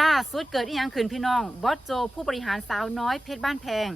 ล่าสุดเกิดอีหยังขึ้นพี่น้อง บอสโจ ผู้บริหารสาวน้อยเพชรบ้านแพง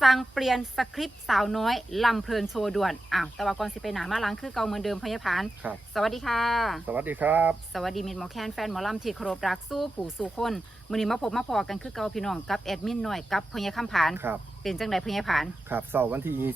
สั่งเปลี่ยนสคริปต์สาวน้อยลำเพลินโชว์ด่วนอ้าวแต่ว่าก่อนสิไปหนามาหลังคือเก่าเหมือนเดิมพยาพานครับ สวัสดีค่ะ สวัสดีครับ สวัสดีมิตรหมอแคนแฟนหมอลำที่เคารพรักสู้ผู้สู่คนมือนี้มาพบมาพอกันคือเก่าพี่น้องกับแอดมินหน่อยกับพญาคำผาน ครับ เป็นจังไดพญาผาน ครับเสาร์วันที่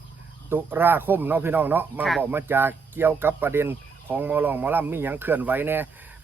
23 ตุลาคมเนาะพี่น้องเนาะ มาค่ะ บอกมาจากเกี่ยวกับประเด็นของหมอลองหมอลำมีหยังเคลื่อนไหวแน่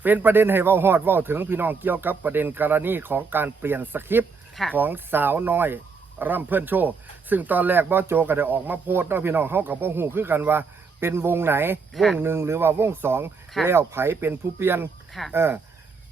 เป็นประเด็นให้เว้าฮอดเว้าถึงพี่น้องเกี่ยวกับประเด็นกรณีของการเปลี่ยนสคริปต์ค่ะของสาวน้อยร่ำเพื่อนโชว์ซึ่งตอนแรกบอโจก็ได้ออกมาโพสต์เนาะพี่น้องเขากับพ่อหูคือกันว่า เป็นวงไหนวงหนึ่งหรือว่าวงสองค่ะ แล้วไผเป็นผู้เปลี่ยน ค่ะ เออ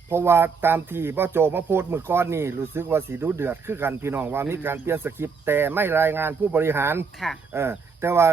เพราะว่าตามที่บอโจมาโพสต์มือก้อนนี่รู้สึกว่าสีดูเดือดคือกันพี่น้องว่ามีการเปลี่ยนสคริปต์แต่ไม่รายงานผู้บริหาร ค่ะ เออแต่ว่า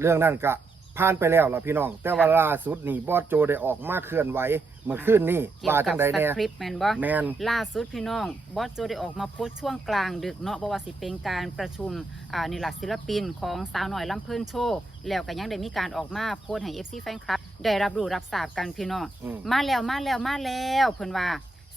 เรื่องนั้นก็ผ่านไปแล้วล่ะพี่น้อง แต่ว่าล่าสุดนี่บอสโจได้ออกมาเคลื่อนไหวเมื่อคืนนี่เกี่ยวว่ากัจับงใดสแน่คริปต์แมนบ่แมน ล่าสุดพี่น้องบอสโจได้ออกมาโพสต์ช่วงกลางดึกเนาะบอกว่าสิเป็นการประชุมอ่านี่ล่ะศิลปินของสาวหน่อยลำเพิ่นโชว์แล้วก็ยังได้มีการออกมาโพสต์ให้ FC แฟนคลับ ได้รับรู้รับทราบกันพี่น้อง อืม มาแล้วมาแล้วมาแล้วเพิ่นว่า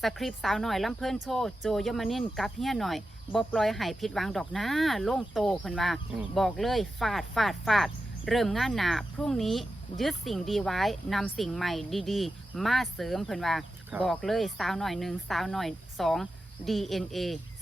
สคริปต์สาวหน่อยลำเพิ่นโชว์โจยมนินกับเฮียหน่อยบ่ปล่อยให้ผิดหวังดอกนะโล่งโตเพิ่นว่า อืม บอกเลยฟาดฟาดฟาด เริ่มงานหนาพรุ่งนี้ ยึดสิ่งดีไว้นำสิ่งใหม่ดีๆ มาเสริมเพิ่นว่า ครับ บอกเลยสาวหน่อยหนึ่งสาวหน่อยสอง DNA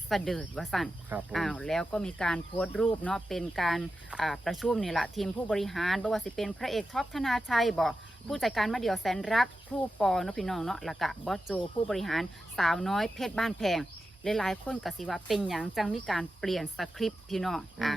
เสดิร์ดว่าสั่น ครับผม อ้าวแล้วก็มีการโพสต์รูปเนาะเป็นการอ่าประชุมนี่แหละทีมผู้บริหารบ่ว่าสิเป็นพระเอกท็อปธนาชัยบอกผู้จัดการมาเดี่ยวแสนรักครูปอเนาะพี่น้องเนาะแล้วก็บอสโจผู้บริหารสาวน้อยเพชรบ้านแพง หลายๆคนก็สิว่าเป็นอย่างจังมีการเปลี่ยนสคริปต์พี่น้องอ่า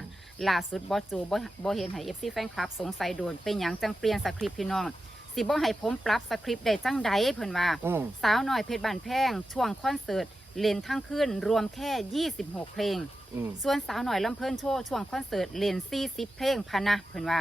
ล่าสุดบอสโจบ่บ่เห็นให้เอฟซีแฟนคลับสงสัยโดนเป็นหยังจังเปลี่ยนสคริปต์พี่น้องสิบ่ให้ผมปรับสคริปต์ได้จังใดเพิ่นว่า อืมสาวน้อยเพชรบานแพงช่วงคอนเสิร์ตเล่นทั้งคืนรวมแค่ 26 เพลง อืมส่วนสาวหน่อยลำเพิ่นโชว์ช่วงคอนเสิร์ตเล่น40เพลงพะนะเพิ่นว่า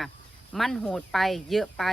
มันโหดไปเยอะไป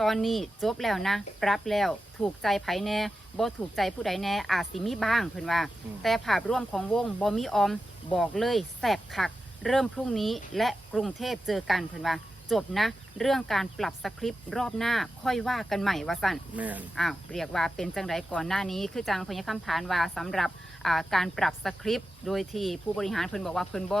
ตอนนี้จบแล้วนะปรับแล้วถูกใจไผแน่บ่ถูกใจผู้ใดแน่อาจสิมีบ้างเพิ่นว่า อืม แต่ภาพร่วมของวงบอมีออม บอกเลยแสบคัก เริ่มพรุ่งนี้และกรุงเทพเจอกันเพิ่นว่า จบนะ เรื่องการปรับสคริปต์รอบหน้าค่อยว่ากันใหม่ว่าสั่น แมนอ้าวเรียกว่าเป็นจังไดก่อนหน้านี้ คือจังพญาคำผานว่าสำหรับอ่าการปรับสคริปต์โดยที่ผู้บริหารเพิ่นบอกว่าเพิ่นบ่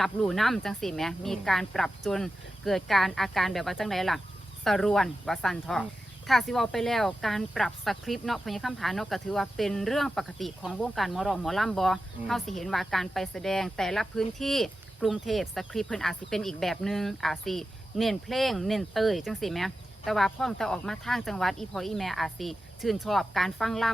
รับรู้น้ำจังสิแหมมีการปรับจนเกิดการอาการแบบว่าจังไดล่ะ สรวนว่าสั่นเถอะถ้าสิเว่าไปแล้วการปรับสคริปต์เนาะพญาคำผานเนาะก็ถือว่าเป็นเรื่องปกติของวงการหมอร้องหมอลำบออืมเฮาสิเห็นว่าการไปแสดงแต่ละพื้นที่กรุงเทพสคริปต์เพิ่นอาจสิเป็นอีกแบบหนึงอาจสิเน้นเพลงเน้นเตยจังสิแหมแต่ว่าพ่อแต่ออกมาทางจังหวัดอีพออีแม่อาจสิชื่นชอบการฟังล่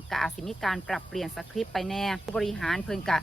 ำก็อาจสิมีการปรับเปลี่ยนสคริปต์ไปแน่ผู้บริหารเพิ่นกะ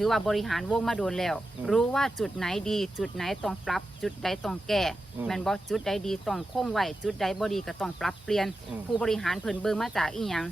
ถือว่าบริหารวงมาโดนแล้ว อืมรู้ว่าจุดไหนดี จุดไหนต้องปรับ จุดใดต้องแก้อืม แม่นบ่จุดใดดีต้องคงไว้จุดใดบ่ดีก็ต้องปรับเปลี่ยน อืม ผู้บริหารเพิ่นเบิ่งมาจากอีหยัง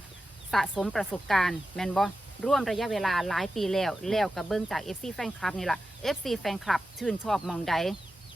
สะสมประสบการณ์แม่นบ่ร่วมระยะเวลาหลายปีแล้ว แล้วก็เบิ่งจาก FC แฟนคลับนี่ล่ะ FC แฟนคลับชื่นชอบหมองใด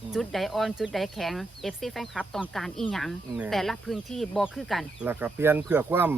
อืม จุดใดอ่อน จุดใดแข็ง FC แฟนคลับต้องการอีหยังแม่นแต่ละพื้นที่บ่คือกัน แล้วก็เปลี่ยนเพื่อความ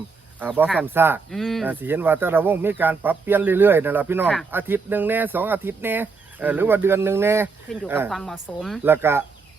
อ่าบ่ค่ะซ้ำซากอืม อ่าสิเห็นว่าแต่ละวงมีการปรับเปลี่ยนเรื่อยๆนั่นแหละพี่น้องค่ะ อาทิตย์หนึ่งแน่สองอาทิตย์แน่เอ่ออมหรือว่าเดือนหนึ่งแน่ ขึ้นอยู่กับเออความเหมาะสม แล้วก็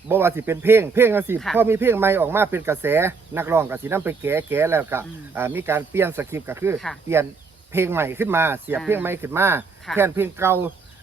บ่ว่าสิเป็นเพลงเพลงก็สิค่ะพอมีเพลงใหม่ออกมาเป็นกระแสนักร้องก็สินํไปแก้แก้แล้วก็อืมอ่ามีการเปลี่ยนสคริปต์ก็คือ ค่ะเปลี่ยนเพลงใหม่ขึ้นมา เสียบอ่าเพลงใหม่ขึ้นมาค่ะ แทนเพลงเก่า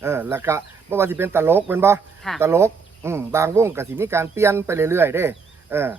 เออแล้วก็บ่ว่าสิเป็นตลกเป็นบ่ ค่ะ ตลกอืมบางวงก็สิมีการเปลี่ยนไปเรื่อยๆเด้ เออ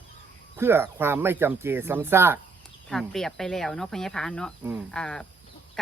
เพื่อความไม่จำเจซ้ำซาก ถ้าอืมเปรียบไปแล้วเนาะพญาพานเนาะอืมอ่า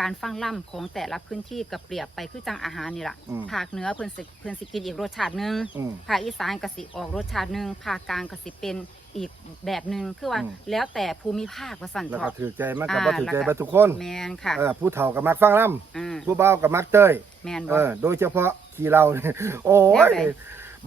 การฟังล่ำของแต่ละพื้นที่กับเปรียบไปคือจังอาหารนี่แหละอืมภาคเหนือเพิ่นสิเพิ่นสิกินอีกรสชาติหนึงอืมภาคอีสานก็สิออกรสชาติหนึงภาคกลางก็สิเป็นอีกแบบหนึ่งคือว่าอืมแล้วแต่ภูมิภาคว่าสั่นแล้วเถก็อะถือใจมันก็อ่าบ่ถือใจแล้วก็เบ่ทุกคนแมนค่ะเออผู้เฒ่าก็มักฟังล่อืมำผู้เบาก็มักเต้ยแมนเอบ่อโดยเฉพาะขี่เราเนี่ยโอ้แนวยไหน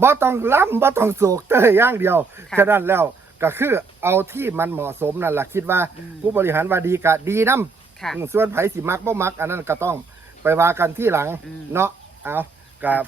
บ่ต้องล่ำบ่ต้องโศกเต้ยอย่างเดียวค่ะฉะนั้นแล้ว ก็คือเอาที่มันเหมาะสมนั่นแหละคิดว่าอืมผู้บริหารว่าดีก็ดีนํค่ะอืมส่วนไผสิมักบ่มัก อันนั้นก็ต้องไปว่ากันที่หลังอืม เนาะเอากับ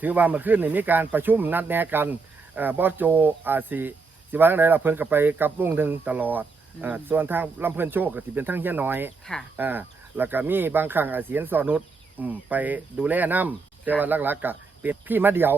ถือว่าเมื่อคืนนี่มีการประชุมนัดแนะกันเอ่อบอสโจอาสิสิว่าจังไดล่ะเพิ่นก็ไปกับวงหนึงตลอดเอ่อส่วนทางลำเพิ่นโชคก็สิเป็นทางเฮียน้อย ค่ะ อ่าแล้วก็มีบางครั้งอาเสียนสอนุษอืมไปดูแลน้ำแต่ว่าหลักๆก็เป็นพี่มาเดียว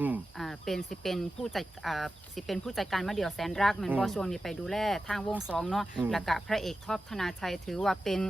อืม อ่าเป็นสิเป็นผู้จัดอ่าสิเป็นผู้จัดการมาเดี่ยวแสนรักแมันบออืมช่วงนี้ไปดูแลทางวงสองเนาะอืมแล้วก็พระเอกท็อปธนาชัยถือว่าเป็น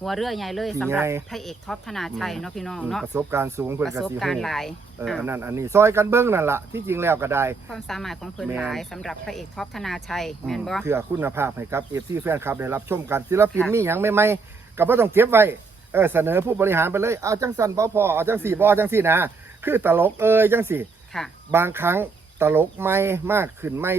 หัวเรือใหญ่เลยที่สำหรับใหญ่ พระเอกท็อปธนาชัยเนาะพี่น้องเนาะประสบการณ์สูงเพิ่ปนระก็สบสิการฮู้ณ์หลายเอออ่าอันนั้นอันนี้ซอยกันเบิ่งนั่นล่ะที่จริงแล้วก็ได้ ความสามารถของเพิ่นแม่น หลายสำหรับพระเอกท็อปธนาชัยแม่นบ่ เพื่อคุณภาพให้กับ FC แฟนคลับได้รับชมกันศิลปินค่ะมีหยังใหม่ๆก็บ่ต้องเก็บไว้เออเสนอผู้บริหารไปเลยเอาจังสั่นบ่พอเอาจังสี่บ่จังสี่นะ คือตลกเอ้ยจังสี่ ค่ะ บางครั้งตลกไม่มากขึ้นไม่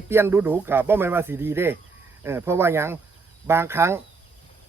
เปลี่ยนดูดูๆกับบ่แม่นว่าสิดีเด้เออเพราะว่าหยังบางครั้ง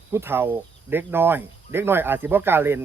ผู้เฒ่าเด็กน้อย เด็กน้อยอาจสิบ่กล้าเล่น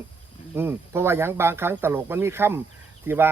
อืมเพราะว่าหยังบางครั้งตลกมันมีคำที่ว่า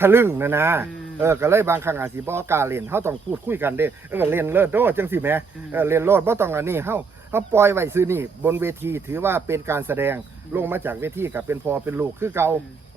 ทะลึ่งนะนะอืมเออก็เลยบางครั้งอาจสิบ่กล้าเล่นเฮาต้องพูดคุยกันเด้เออเล่นเลิศโดดจังสิแหมอืม เออเล่นโลดบ่ต้องอันนี้เฮาเฮาปล่อยไว้ซื่อนี่บนเวทีถือว่าเป็นการแสดง ลงมาจากเวทีกับเป็นพอเป็นลูกคือเก่า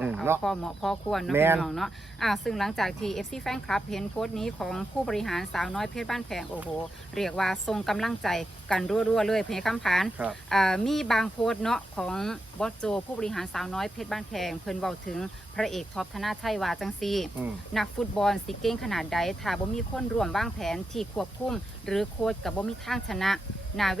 อืมเอาเนาะ พอเหมาะพอควรเนาะแม่พี่นน้องเนาะอ่าซึ่งหลังจากที่ FC Fan Club เห็นโพสต์นี้ของผู้บริหารสาวน้อยเพชรบ้านแพงโอ้โห เรียกว่าทรงกำลังใจกันรัวๆเลยเพญคำพาน ครับ อ่ามีบางโพสต์เนาะของบอสโจ ผู้บริหารสาวน้อยเพชรบ้านแพง เพิ่นเว้าถึงพระเอกท็อปธนาชัยว่าจังซี่อืม นักฟุตบอลสิเก่งขนาดใดถ้าบ่มีคนร่วมวางแผนที่ควบคุม หรือโค้ชกับบ่มีทางชนะหนาเ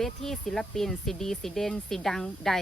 วทีศิลปินสิดีสิเด่นสิดังใด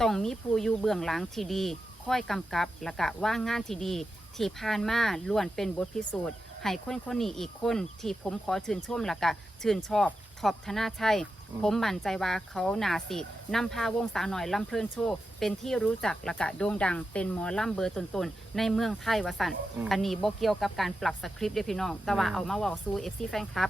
ต้องมีผู้อยู่เบื้องหลังที่ดีคอยกำกับและกะว่างงานที่ดี ที่ผ่านมาล้วนเป็นบทพิสูจน์ให้คนคนนี้อีกคนที่ผมขอชื่นชมและกะชื่นชอบท็อปธนาชัย ผมมั่นใจว่าเขานาสินำพาวงสาวหน่อยลำเพลินโชว์เป็นที่รู้จักและกะโด่งดัง เป็นหมอลำเบอร์ต้นๆในเมืองไทยวสันอืมอันนี้บ่เกี่ยวกับการปรับสคริปต์เด้อพี่น้อง แต่ว่าอืม เอามาเว่าสู่ FC แฟนคลับ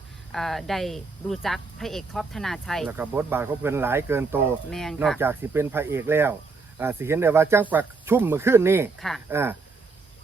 เอ่อได้รู้จักพระเอกท็อปธนาชัยแล้วก็บทบาทเขาเป็นหลายเกินโต แมนนอกค่ะจากสิเป็นพระเอกแล้วอ่าสิเห็นได้ว่าจังปักชุ่มเมื่อคืนนี่ค่ะ อ่า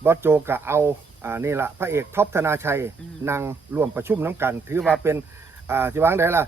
บอสโจก็เอาอ่านี่ละพระเอกท็อปธนาชัยอืมนั่งร่วมประชุมน้ำกัน ถือว่าเป็นอ่าสิวางได้ละ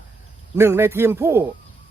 หนึ่งในทีมผู้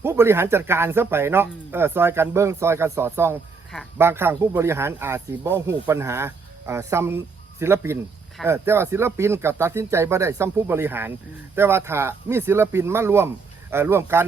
ผู้บริหารจัดการซะไปเนาะเออซอยกันเบิ้งซอยกันสอดส่อง ค่ะ บางครั้งผู้บริหารอาจสิบ่หูปัญหาอ่าซ้ำศิลปินค่ะ เออแต่ว่าศิลปินกับตัดสินใจบ่ได้ซ้ำผู้บริหาร อืม แต่ว่าถ้ามีศิลปินมาร่วมเอ่อร่วมกัน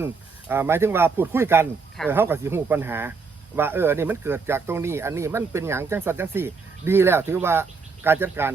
เอ่อหมายถึงว่าพูดคุยกันค่ะ เออเฮากับสิหูปัญหา ว่าเอออันนี้มันเกิดจากตรงนี้ อันนี้มันเป็นอย่างจังสันจังสี่ ดีแล้วถือว่าการจัดการ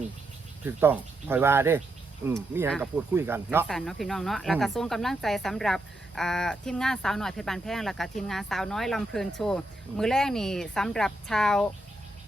ถูกต้องคอยว่าเด้ อืมมีอย่างกับพูดคุยกันเนาะ สันเนาะพี่น้องเนาะแล้วก็อืมส่งกำลังใจสำหรับอ่าทีมงานสาวน้อยเพชรบานแพงแล้วก็ทีมงานสาวน้อยลำเพลินโชว์มือแรกนี่สำหรับชาว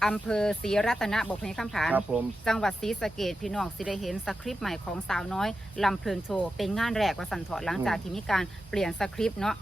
อำเภอศรีรัตนบกเพญคำผาน ครับผม จังหวัดศรีสะเกดพี่น้องสิได้เห็นสคริปต์ใหม่ของสาวน้อยลำเพลินโชว์เป็นงานแรกว่าสันเถาะหลังจากที่มีการเปลี่ยนสคริปต์เนาะ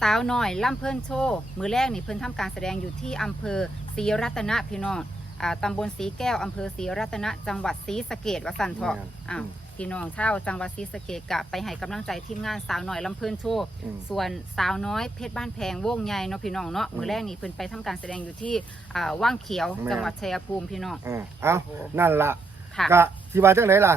สาวน้อยลำเพลินโชว์มือแรกนี่เพิ่นทำการแสดงอยู่ที่อำเภอศรีรัตนะพี่น้อง อ่าตำบลศรีแก้วอำเภอศรีรัตนะจังหวัดศรีสะเกดว่าสันเถาะแม่นอ้าวอืมพี่น้องเช่าวจังหวัดศรีสะเกดกะไปให้กำลังใจทีมงานสาวน้อยลำเพลินโชว์อืมส่วนสาวน้อยเพชรบ้านแพงวงใหญ่เนาะพี่น้องเนาะอืมมือแรกนี่เพิ่นไปทำการแสดงอยู่ที่อ่าว่างเขียวแม่นจังหวัดชัยภูมิพี่น้อง อ่าเอาโอ้โห นั่นละค่ะ กะสิว่าจังไหนล่ะ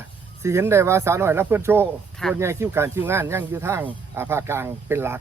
สิเห็นได้ว่าสาวหน่อยรับเพื่อนโชว์ค่ะ ส่วนใหญ่คิวการคิวงานยังอยู่ทางอ่าภาคกลางเป็นหลัก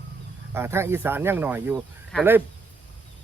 อ่าทางอีสานยังหน่อยอยู่ ค่ะ ก็เลย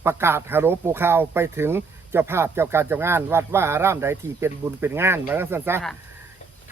ประกาศฮัลโหลปูข่าวไปถึง เจ้าภาพเจ้าการเจ้างาน วัดว่าอารามใดที่เป็นบุญเป็นงานมาทั้งสั้นซะค่ะ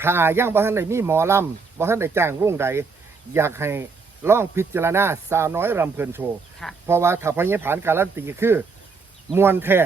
ถ้ายังบ่ท่านใดมีหมอลำบ่ท่านใดจ้างวงใด อยากให้ล่องพิจารณาสาวน้อยรำเพลินโชว์ค่ะ เพราะว่าถ้าพญผ่านการันตีคือมวนแท้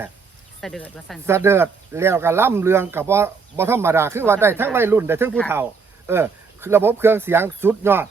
เสด็จว่าสันเสด็จแล้วก็ล่ำเรืองกับว่าบ่ธรรมดาคือว่าได้ทั้งวัยรุ่นได้ทั้งผู้เฒ่า เออคือระบบเครื่องเสียงสุดยอด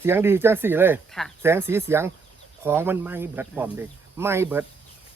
เสียงดีจังสี่เลย ค่ะ แสงสีเสียงของมันไม่เบิดพร้อมเด้ไม่เบิด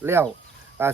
แล้วอ่า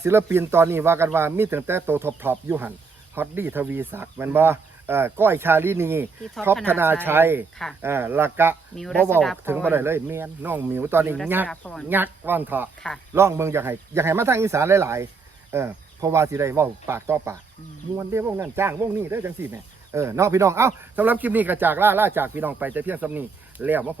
ศิลปินตอนนี้ว่ากันว่ามีตั้งแต่โตท็อปท็อปอยู่หันฮอตดี้ทวีศักดิ์แมันบ่เอ่อก้อยชาลินีพี่ท็อปธนาชัยค่ะ เอ่อแลากะมิวบ่เว้ารัชดาพรถึงบ่ได้เลยเมียนน้องหมิวตอนนี้มิวรัชยักดาพร ยักว่านเถาะค่ะร้องเมืองอยากให้อยากให้มาทางอีสานหลายๆเออเพราะว่าสิได้เว้าปากต่อปากอืมมวนเด้วงนั้นจ้างวงนี้เด้อจังซี่แหม่เออเนาะพี่น้องเอ้าสำหรับคลิปนี้ก็จากล่าล่าจากพี่น้องไปแต่เพียงสำนี้แล้วมาพ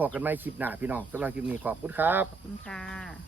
อกันใหม่คลิปหน้าพี่น้องสำหรับคลิปนี้ขอบคุณครับ ขอบคุณค่ะ